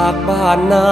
ากบ้านนา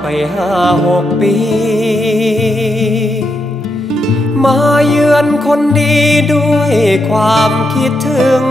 ไปห้าหกปี มาเยือนคนดีด้วยความคิดถึง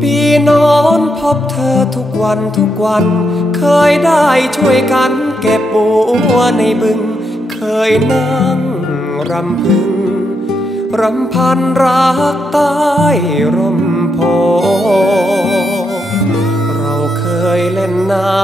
ปีนอนพบเธอทุกวันทุกวัน เคยได้ช่วยกันเก็บบัวในบึง เคยนั่งรำพึง รำพันรักต้ร่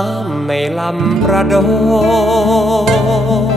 ำในลำประโดง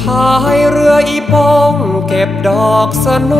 พายเรืออีปองเก็บดอกสน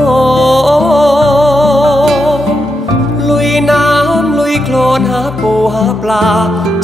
ลุยน้ำลุยโคลนหาปูหาปลา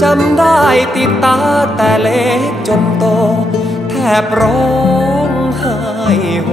จำได้ติดตาแต่เล็กจนโต แทบร้องไห้โฮ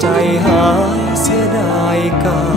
ใจหายเสียดายกา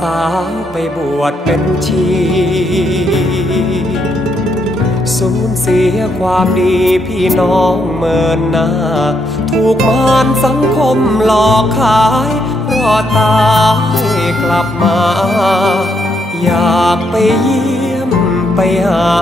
สาวไปบวชเป็นชี สูญเสียความดีพี่น้องเมินหน้า ถูกมารสังคมหลอกขายรอดตายกลับมา อยากไปเยี่ยมไปหา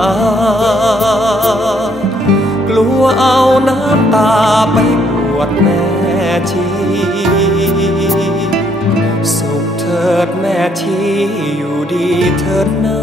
กลัวเอาน้ำตาไปปวดแม่ชี สุขเถิดแม่ ชีอยู่ดีเถิดนา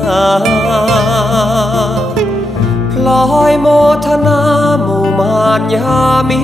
พลอยโมทนาหมู่มานยามี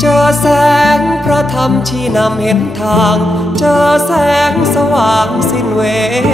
เจอแสงพระธรรมชี้นำเห็นทาง เจอแสงสว่างสิ้นเว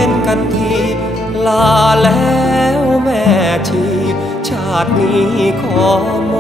รกันที ลาแล้วแม่ชี ชาตินี้ขอโม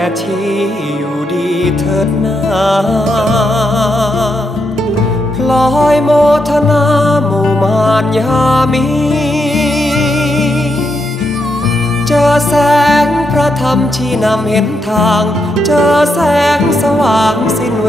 ถิดแม่ชีอยู่ดีเถิดนาพลอยโมทนาหมู่มานยามี เจอแสงพระธรรมชี้นำเห็นทาง เจอแสงสว่างสิ้นเว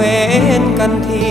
รกันที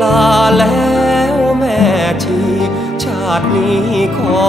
ลาแล้วแม่ชีชาตินี้ขอ